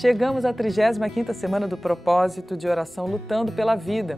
Chegamos à 35ª semana do propósito de oração Lutando pela Vida.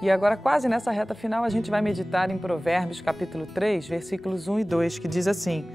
E agora, quase nessa reta final, a gente vai meditar em Provérbios capítulo 3, versículos 1 e 2, que diz assim: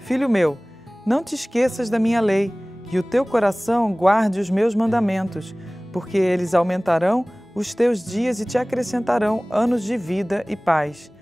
Filho meu, não te esqueças da minha lei, e o teu coração guarde os meus mandamentos, porque eles aumentarão os teus dias e te acrescentarão anos de vida e paz.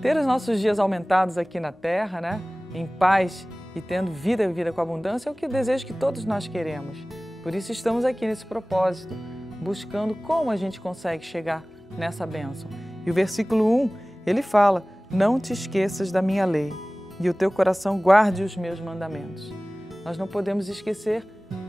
Ter os nossos dias aumentados aqui na terra, né, em paz e tendo vida e vida com abundância é o que desejo que todos nós queremos. Por isso estamos aqui nesse propósito, buscando como a gente consegue chegar nessa bênção. E o versículo 1, ele fala: Não te esqueças da minha lei, e o teu coração guarde os meus mandamentos. Nós não podemos esquecer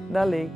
da lei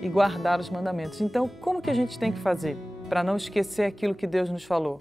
e guardar os mandamentos. Então, como que a gente tem que fazer para não esquecer aquilo que Deus nos falou?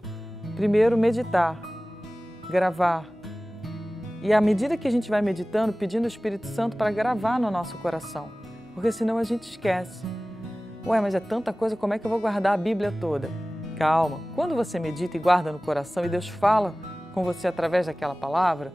Primeiro, meditar, gravar, e à medida que a gente vai meditando, pedindo o Espírito Santo para gravar no nosso coração, porque senão a gente esquece. Ué, mas é tanta coisa, como é que eu vou guardar a Bíblia toda? Calma, quando você medita e guarda no coração e Deus fala com você através daquela palavra,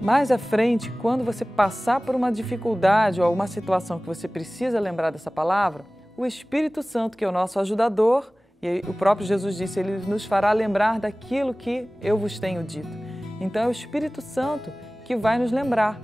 mais à frente, quando você passar por uma dificuldade ou uma situação que você precisa lembrar dessa palavra, o Espírito Santo, que é o nosso ajudador, e o próprio Jesus disse, ele nos fará lembrar daquilo que eu vos tenho dito. Então é o Espírito Santo que vai nos lembrar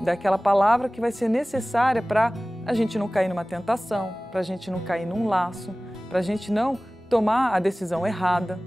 daquela palavra que vai ser necessária para a gente não cair numa tentação, para a gente não cair num laço, para a gente não tomar a decisão errada.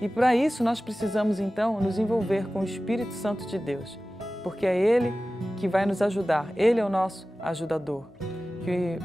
E para isso nós precisamos então nos envolver com o Espírito Santo de Deus, porque é Ele que vai nos ajudar, Ele é o nosso ajudador. E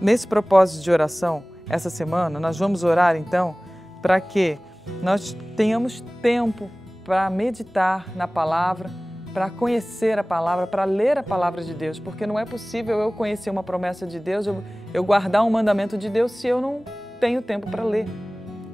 nesse propósito de oração, essa semana, nós vamos orar então para que nós tenhamos tempo para meditar na palavra, para conhecer a palavra, para ler a palavra de Deus, porque não é possível eu conhecer uma promessa de Deus, eu, eu guardar um mandamento de Deus se eu não tenho tempo para ler.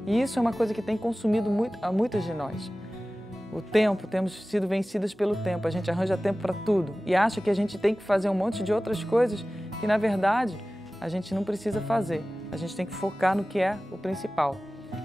E isso é uma coisa que tem consumido muito, a muitas de nós. O tempo, temos sido vencidas pelo tempo, a gente arranja tempo para tudo e acha que a gente tem que fazer um monte de outras coisas que, na verdade, a gente não precisa fazer. A gente tem que focar no que é o principal.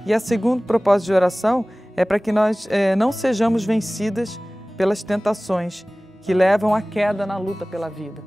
E a segundo propósito de oração é para que nós é, não sejamos vencidas pelas tentações que levam à queda na luta pela vida.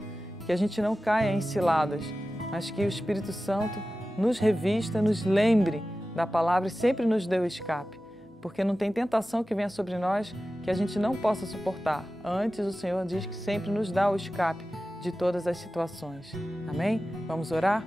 Que a gente não caia em ciladas, mas que o Espírito Santo nos revista, nos lembre da palavra e sempre nos dê o escape. Porque não tem tentação que venha sobre nós que a gente não possa suportar. Antes, o Senhor diz que sempre nos dá o escape de todas as situações. Amém? Vamos orar?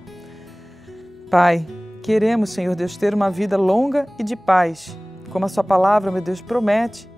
Pai, queremos, Senhor Deus, ter uma vida longa e de paz como a Sua palavra, meu Deus, promete.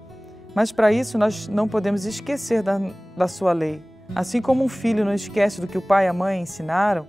Mas para isso nós não podemos esquecer da, da Sua lei. Assim como um filho não esquece do que o pai e a mãe ensinaram,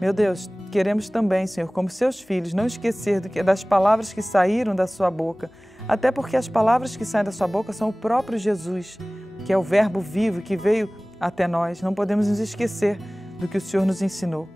meu Deus, queremos também, Senhor, como seus filhos, não esquecer do que, das palavras que saíram da Sua boca. Até porque as palavras que saem da Sua boca são o próprio Jesus, que é o Verbo vivo que veio até nós. Não podemos nos esquecer do que o Senhor nos ensinou.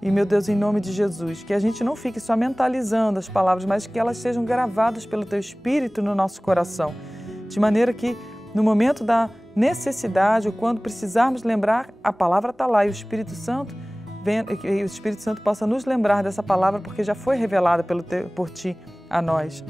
E, meu Deus, em nome de Jesus, que a gente não fique só mentalizando as palavras, mas que elas sejam gravadas pelo Teu Espírito no nosso coração, de maneira que no momento da necessidade ou quando precisarmos lembrar, a palavra está lá e o Espírito Santo o Espírito Santo possa nos lembrar dessa palavra porque já foi revelada pelo por Ti a nós.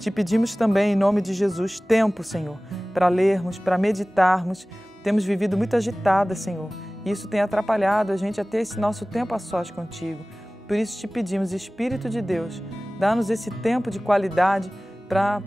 Te pedimos também, em nome de Jesus, tempo, Senhor, para lermos, para meditarmos. Temos vivido muito agitada, Senhor isso tem atrapalhado a gente a ter esse nosso tempo a sós contigo. Por isso te pedimos, Espírito de Deus, dá-nos esse tempo de qualidade para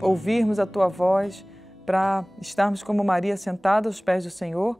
ouvirmos a tua voz, para estarmos como Maria sentada aos pés do Senhor.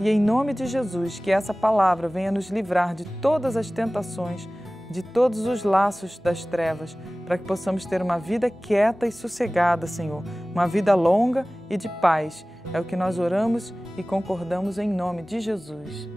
E em nome de Jesus, que essa palavra venha nos livrar de todas as tentações, de todos os laços das trevas, para que possamos ter uma vida quieta e sossegada, Senhor, uma vida longa e de paz. É o que nós oramos e concordamos em nome de Jesus.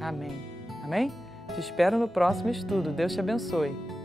Amém. Amém? Te espero no próximo estudo. Deus te abençoe.